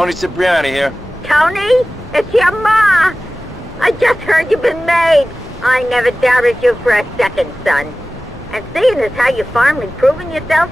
Toni Cipriani here. Toni, it's your ma. I just heard you've been made. I never doubted you for a second, son. And seeing as how you've finally proven yourself,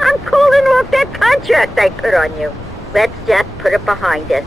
I'm calling off that contract I put on you. Let's just put it behind us.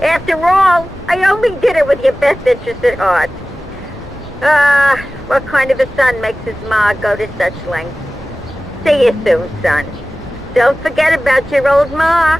After all, I only did it with your best interest at heart. Ah, uh, what kind of a son makes his ma go to such lengths? See you soon, son. Don't forget about your old ma.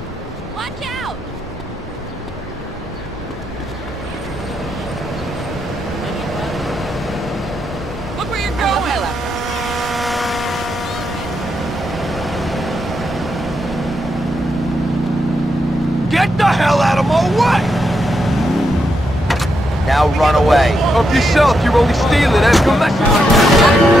You're only stealing. Ask a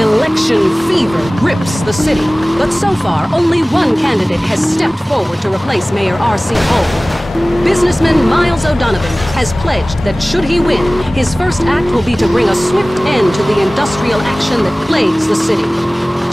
Election fever grips the city, but so far only one candidate has stepped forward to replace Mayor R.C. Hole. Businessman Miles O'Donovan has pledged that should he win, his first act will be to bring a swift end to the industrial action that plagues the city.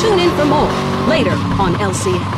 Tune in for more later on LCN.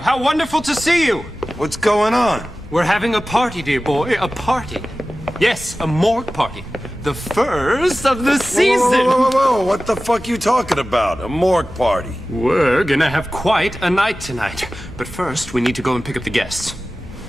How wonderful to see you! What's going on? We're having a party, dear boy, a party. Yes, a morgue party. The first of the season! Whoa, whoa, whoa, whoa, what the fuck are you talking about? A morgue party? We're gonna have quite a night tonight. But first, we need to go and pick up the guests.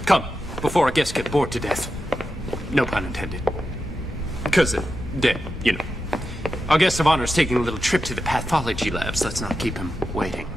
Come, before our guests get bored to death. No pun intended. Cause uh, they're dead, you know. Our guest of honor is taking a little trip to the pathology labs. Let's not keep him waiting.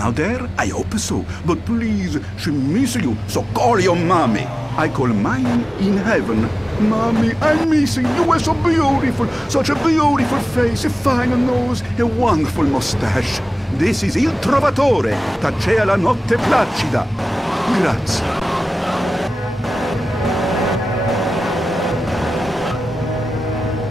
now there? I hope so. But please, she miss you, so call your mommy. I call mine in heaven. Mommy, I'm missing you. You're so beautiful. Such a beautiful face, a fine nose, a wonderful mustache. This is Il Trovatore. Tacea la notte placida. Grazie.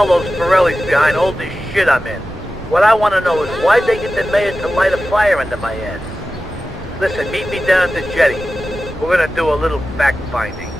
smell those Forellis behind all this shit I'm in. What I want to know is why'd they get the mayor to light a fire under my ass? Listen, meet me down at the jetty. We're gonna do a little fact-finding.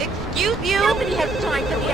Excuse you? Nobody has time for the.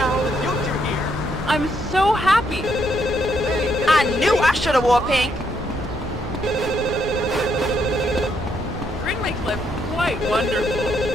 You two here. I'm so happy. I knew I should have wore pink. Green makes quite wonderful.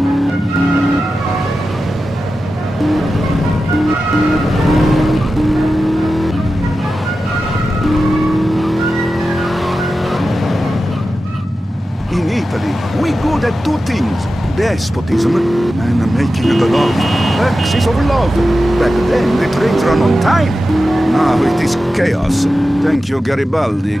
Garibaldi.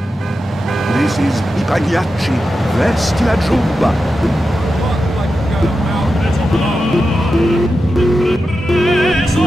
This is I Ipagliacci, Vesti la Giubba. Preso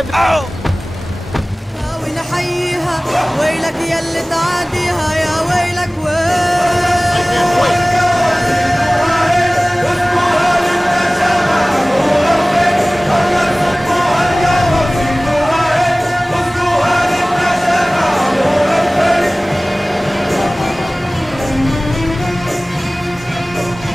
Oh!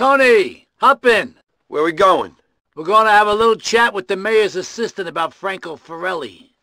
Toni, hop in. Where we going? We're going to have a little chat with the mayor's assistant about Franco Forelli.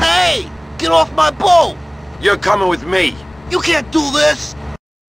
Hey! Get off my boat! You're coming with me. You can't do this!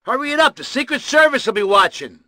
Hurry it up, the Secret Service will be watching.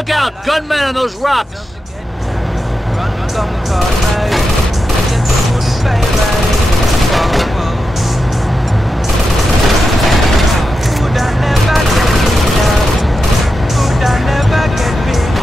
Look out! Gunmen on those rocks!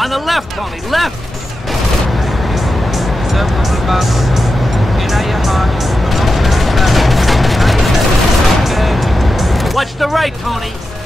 On the left, call Left! Watch the right. Whoa,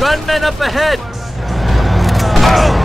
Gunmen up ahead! Watch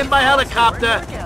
in by helicopter!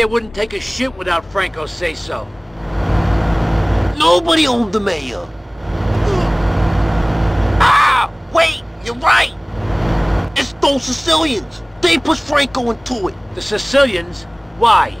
Mayor wouldn't take a shit without Franco say so. Nobody owned the mayor. Ah! Wait, you're right. It's Those Sicilians! They pushed Franco into it! The Sicilians? Why?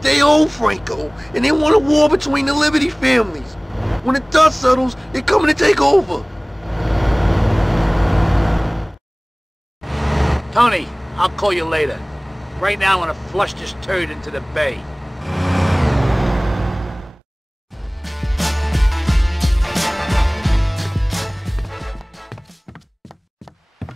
They owe Franco, and they want a war between the Liberty families. When the dust settles, they're coming to take over. Toni, I'll call you later. Right now I want to flush this turd into the bay.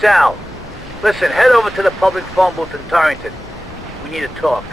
Sal, listen, head over to the public phone booth in Torrington. We need to talk.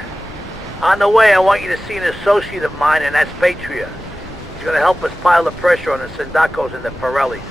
On the way, I want you to see an associate of mine, and that's Patria. He's going to help us pile the pressure on the Sindaccos and the Forellis.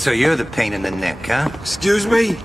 So you're the pain in the neck, huh? Excuse me?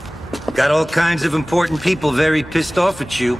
Got all kinds of important people very pissed off at you.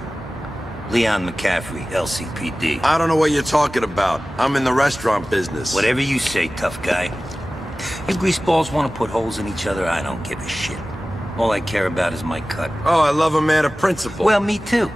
Leon McAffrey, LCPD. I don't know what you're talking about. I'm in the restaurant business. Whatever you say, tough guy. You greaseballs want to put holes in each other, I don't give a shit. All I care about is my cut. Oh, I love a man of principle. Well, me too.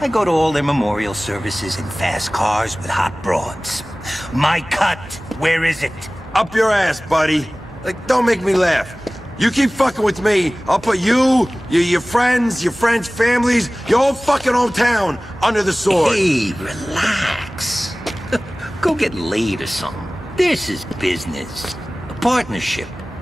I go to all their memorial services in fast cars with hot broads. My cut, where is it? Up your ass, buddy. Like, don't make me laugh. You keep fucking with me, I'll put you, your, your friends, your friends' families, your whole fucking hometown under the sword. Hey, relax. Go get laid or something. This is business. A partnership.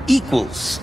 Equals.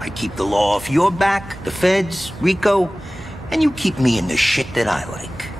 I keep the law off your back, the feds, Rico, and you keep me in the shit that I like.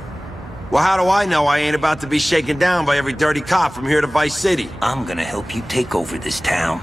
Well, how do I know I ain't about to be shaken down by every dirty cop from here to Vice City? I'm gonna help you take over this town.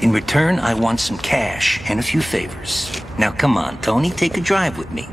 In return, I want some cash and a few favors. Now come on, Toni, take a drive with me.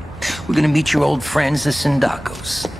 We're gonna meet your old friends, the Sindaccos.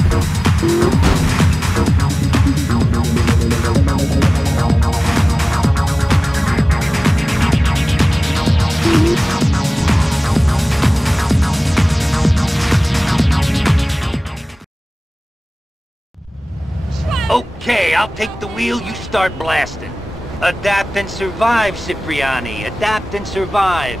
Start blasting. Adapt and survive, Cipriani. Adapt and survive.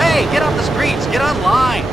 Hey, get off the streets, get online.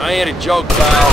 I ain't a joke, pal.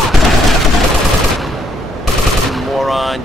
You moron.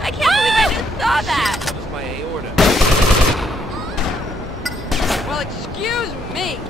I can't believe I just saw that! That was my aorta. Well, excuse me!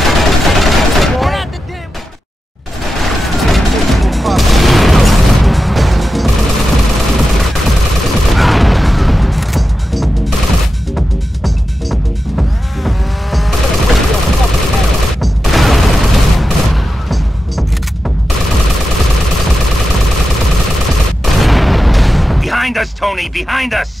Behind us, behind us!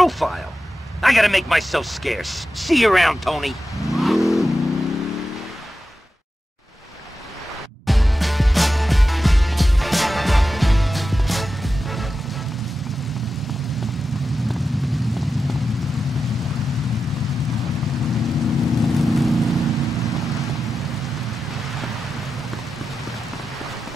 Profile. I gotta make myself scarce. See you around, Toni.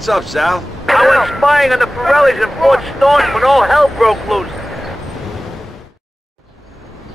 What's up, Sal? I went spying on the Forellis in Fort Staunton when all hell broke loose.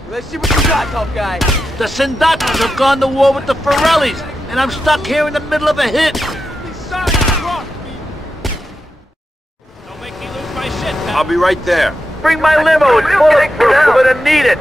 Let's see what you got, tough guy. The Sindaccos have gone to war with the Forellis, and I'm stuck here in the middle of a hit. Don't make me lose my shit, pal. I'll be right there. Bring my limo, it's bulletproof, we're gonna need it.